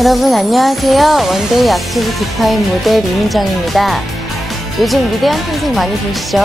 여러분 안녕하세요. 원데이 아큐브 디파인 모델 이민정입니다. 요즘 위대한 탄생 많이 보시죠?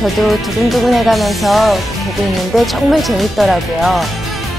저도 두근두근 해가면서 보고 있는데 정말 재밌더라고요.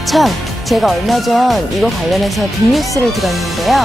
참, 제가 얼마 전 이거 관련해서 빅뉴스를 들었는데요.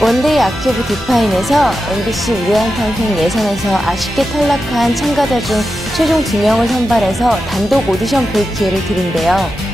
원데이 아큐브 디파인에서 MBC 위대한 탄생 예선에서 아쉽게 탈락한 참가자 중 최종 2명을 선발해서 단독 오디션 볼 기회를 드린대요.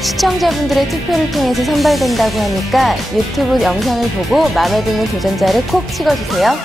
시청자분들의 투표를 통해서 선발된다고 하니까 유튜브 영상을 보고 마음에 드는 도전자를 콕 찍어주세요.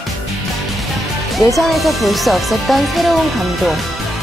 예선에서 볼 수 없었던 새로운 감동,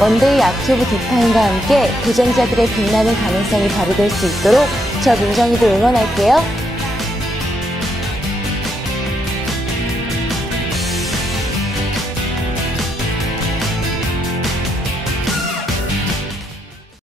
원데이 아큐브 디파인과 함께 도전자들의 빛나는 가능성이 발휘될 수 있도록 저 민정이도 응원할게요.